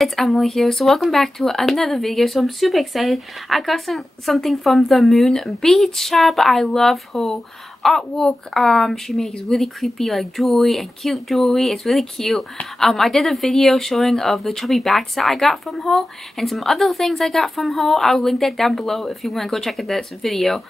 It's Emily here, so welcome back to another video. So I'm super excited. I got some something from the Moonbeams shop. I love her artwork. Um, she makes really creepy like jewelry and cute jewelry. It's really cute. Um, I did a video showing of the chubby bats that I got from her and some other things I got from her. I'll link that down below if you want to go check out this video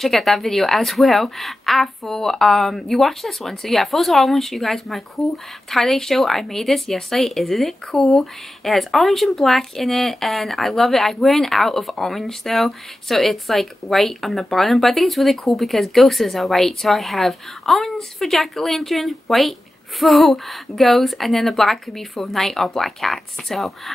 check out that video as well. After um you watch this one. So yeah first of all i want to show you guys my cool tie-dye show. I made this yesterday. Isn't it cool? It has orange and black in it and i love it. I ran out of orange though. So it's like white on the bottom. But i think it's really cool because ghosts are white. So i have orange for jack-o'-lantern white for ghosts and then the black could be for night or black cats. So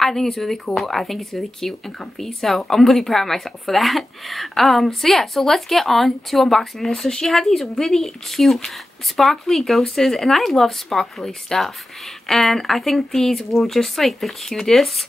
i think it's really cool. I think it's really cute and comfy. So i'm really proud of myself for that. Um so yeah so let's get on to unboxing this. So she had these really cute sparkly ghosts and i love sparkly stuff. And i think these were just like the cutest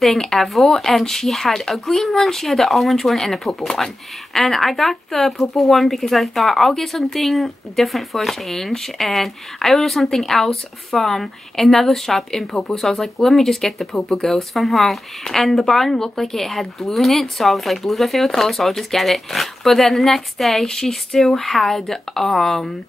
thing ever and she had a green one she had the orange one and a purple one. And i got the purple one because i thought i'll get something different for a change and i ordered something else from another shop in purple so i was like let me just get the purple ghost from home and the bottom looked like it had blue in it so i was like blue's my favorite color so i'll just get it. But then the next day she still had um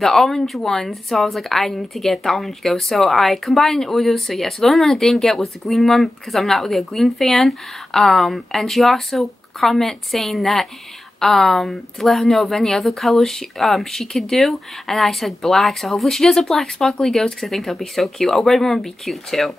the orange ones so I was like I need to get the orange ghost so I combined orders so yeah so the only one I didn't get was the green one because I'm not really a green fan. Um, and she also comment saying that um, to let her know of any other colors she, um, she could do. And I said black so hopefully she does a black sparkly ghost because I think that'll be so cute. A red one would be cute too.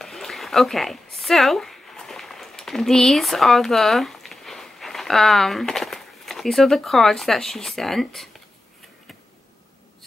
Okay so these are the um, these are the cards that she sent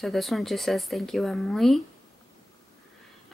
so this one just says, thank you, Emily.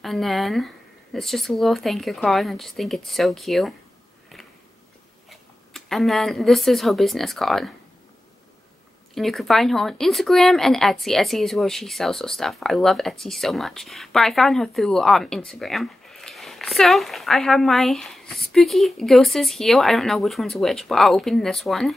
And then it's just a little thank you card. I just think it's so cute. And then this is her business card. And you can find her on Instagram and Etsy. Etsy is where she sells her stuff. I love Etsy so much. But I found her through um, Instagram. So, I have my spooky ghosts here. I don't know which one's which, but I'll open this one.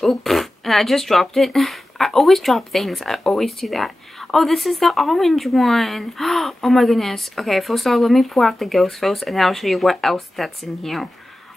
Oop, and I just dropped it. I always drop things. I always do that. Oh, this is the orange one. Oh my goodness. Okay, first of all, let me pull out the ghost first and then I'll show you what else that's in here.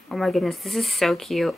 Oh my goodness, this is so cute.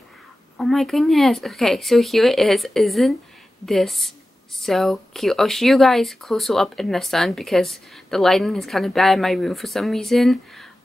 Oh my goodness. Okay, so here it is. Isn't this so cute? I'll show you guys closer up in the sun because the lighting is kind of bad in my room for some reason.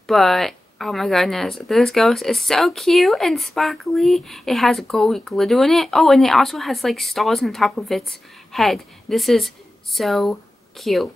But Oh my goodness, this ghost is so cute and sparkly. It has gold glitter in it. Oh, and it also has like stars on top of its head. This is so cute.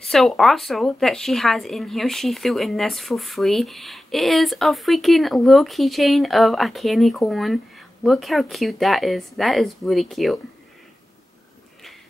So also that she has in here, she threw in this for free. It is a freaking little keychain of a candy corn. Look how cute that is. That is really cute.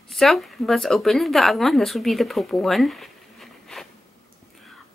So let's open the other one. This would be the purple one.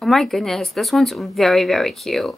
Oh my goodness, this one's very, very cute.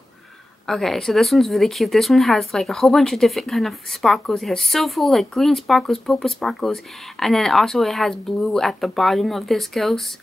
Okay, so this one's really cute. This one has like a whole bunch of different kind of sparkles. It has silver, like green sparkles, purple sparkles, and then also it has blue at the bottom of this ghost.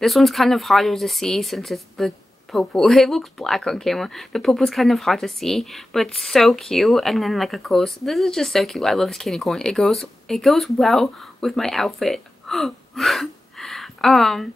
This one's kind of harder to see since it's the purple. It looks black on camera. The purple's kind of hard to see, but it's so cute. And then like a course, this is just so cute. I love this candy corn. It goes, it goes well with my outfit. um,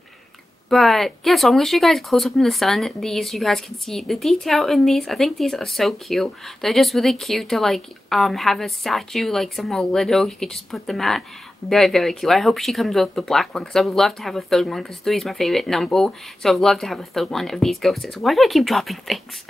but yeah, so I'm going to show you guys close up in the sun. These, you guys can see the detail in these. I think these are so cute. They're just really cute to like um, have a statue like somewhere little. You could just put them at. Very, very cute. I hope she comes with the black one because I would love to have a third one because three is my favorite number. So I would love to have a third one of these ghosts. Why do I keep dropping things?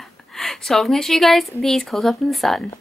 so I'm going to show you guys these close up in the sun.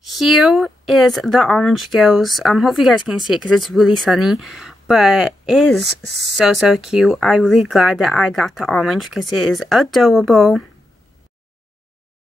Here is the orange ghost. Um, hope you guys can see it because it's really sunny but it is so so cute. I'm really glad that i got the orange because it is adorable.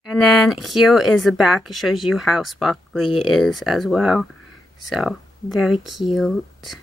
And then here is the back. It shows you how sparkly it is as well. So very cute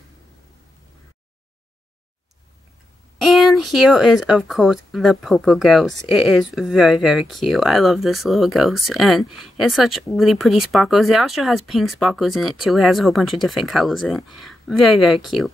and here is of course the purple ghost it is very very cute i love this little ghost and it's such really pretty sparkles it also has pink sparkles in it too it has a whole bunch of different colors in it very, very cute.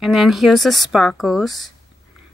And then here's the sparkles.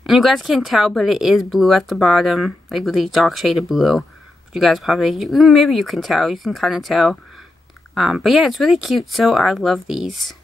And you guys can't tell, but it is blue at the bottom. Like really dark shade of blue. You guys probably, maybe you can tell. You can kind of tell. Um, but yeah, it's really cute. So I love these.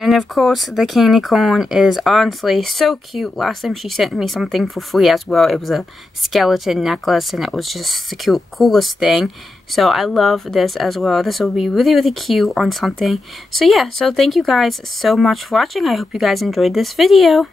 And of course, the candy corn is honestly so cute. Last time she sent me something for free as well. It was a skeleton necklace and it was just the cute, coolest thing. So I love this as well. This will be really, really cute on something. So yeah, so thank you guys so much for watching. I hope you guys enjoyed this video.